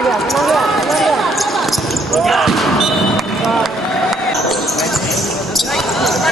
慢点慢点慢点。慢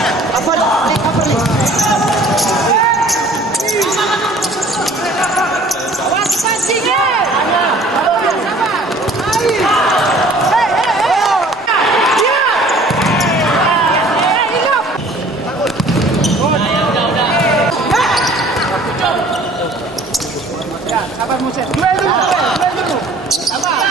点快点快点快点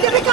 Kalian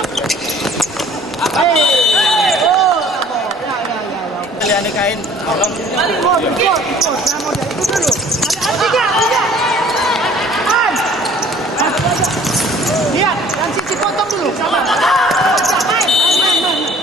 dulu. Dulu.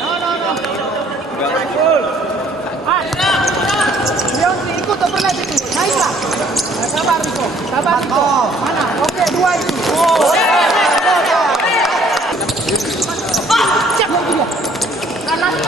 No, no, no. Ikut overlap itu. Naiklah. Nah, Sabar, Riko. Sabar, Riko.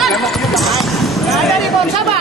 Dari bom sabar.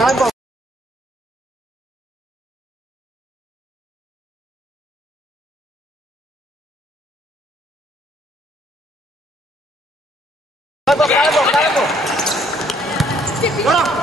Franco. Franco, Franco,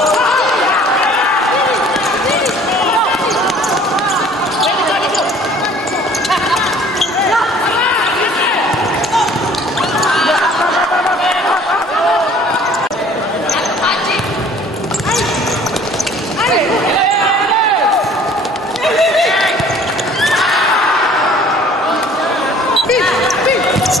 Out,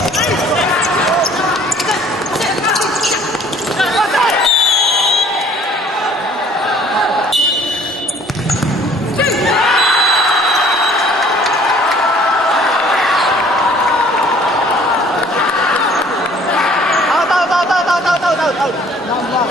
out, out, out, out, out, out, out. Down, down.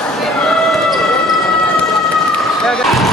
Yeah, yeah.